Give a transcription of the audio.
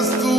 trânsito